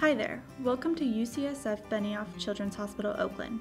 Hi there, welcome to UCSF Benioff Children's Hospital Oakland.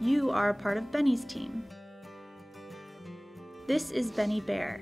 You are a part of Benny's team. This is Benny Bear.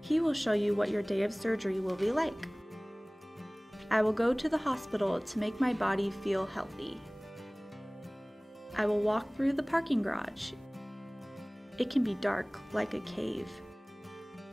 He will show you what your day of surgery will be like. I will go to the hospital to make my body feel healthy. I will walk through the parking garage. It can be dark like a cave.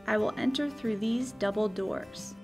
I will enter through these double doors.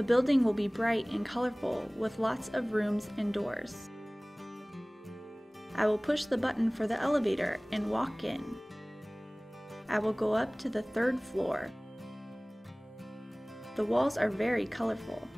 The building will be bright and colorful with lots of rooms and doors. I will push the button for the elevator and walk in. I will go up to the third floor. The walls are very colorful.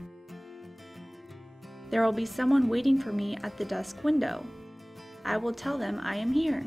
There will be someone waiting for me at the desk window. I will tell them I am here.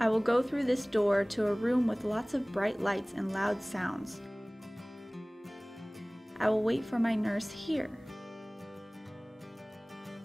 I will go through this door to a room with lots of bright lights and loud sounds. I will wait for my nurse here.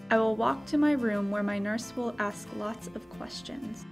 I will walk to my room where my nurse will ask lots of questions.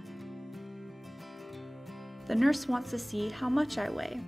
The nurse wants to see how much I weigh.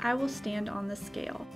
I will stand on the scale.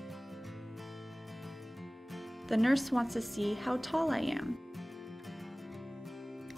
The nurse wants to see how tall I am.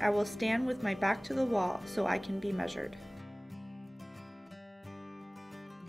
I will stand with my back to the wall so I can be measured.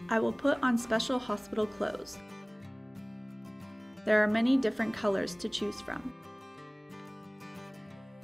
I will put on special hospital clothes. There are many different colors to choose from.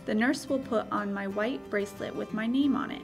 The nurse will put on my white bracelet with my name on it.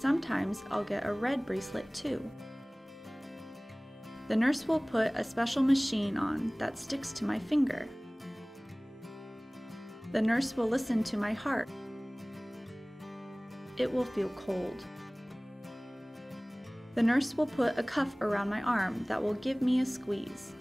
Sometimes I'll get a red bracelet too. The nurse will put a special machine on that sticks to my finger. The nurse will listen to my heart. It will feel cold. The nurse will put a cuff around my arm that will give me a squeeze.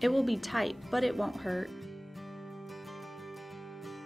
It will be tight, but it won't hurt.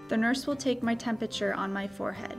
The nurse will take my temperature on my forehead.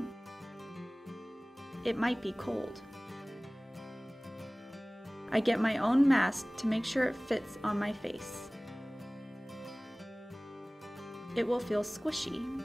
It might be cold. I get my own mask to make sure it fits on my face. It will feel squishy.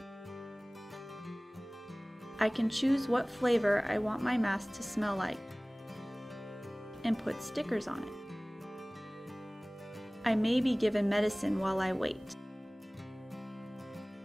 I can choose what flavor I want my mask to smell like and put stickers on it. I may be given medicine while I wait.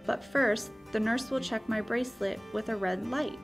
But first, the nurse will check my bracelet with a red light.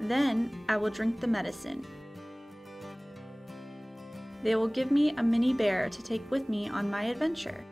Then I will drink the medicine. They will give me a mini bear to take with me on my adventure.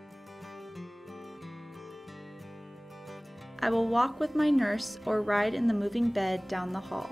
I will walk with my nurse or ride in the moving bed down the hall.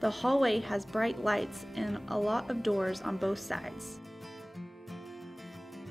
The hallway has bright lights and a lot of doors on both sides.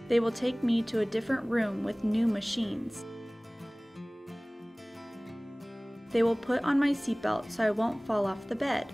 They will take me to a different room with new machines. They will put on my seatbelt so I won't fall off the bed.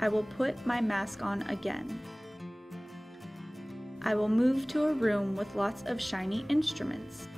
I will put my mask on again. I will move to a room with lots of shiny instruments.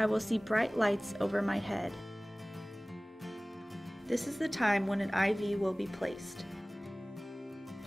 I will see bright lights over my head. This is the time when an IV will be placed.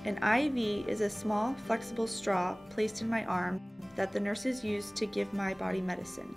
An IV is a small, flexible straw placed in my arm that the nurses use to give my body medicine.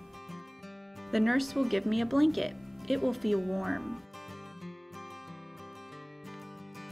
The nurse will give me a blanket. It will feel warm.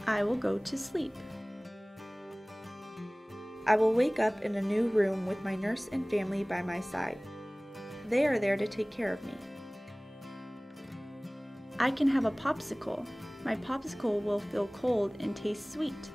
I will go to sleep. I will wake up in a new room with my nurse and family by my side. They are there to take care of me. I can have a popsicle. My popsicle will feel cold and taste sweet.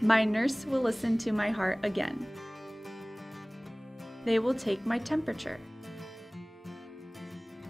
My nurse will listen to my heart again. They will take my temperature.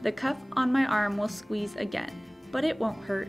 The cuff on my arm will squeeze again, but it won't hurt.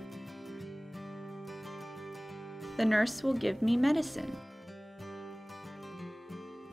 The nurse will give me medicine.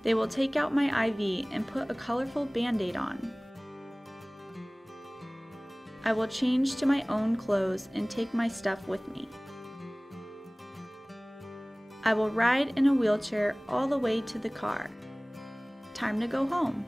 They will take out my IV and put a colorful band-aid on. I will change to my own clothes and take my stuff with me. I will ride in a wheelchair all the way to the car. Time to go home.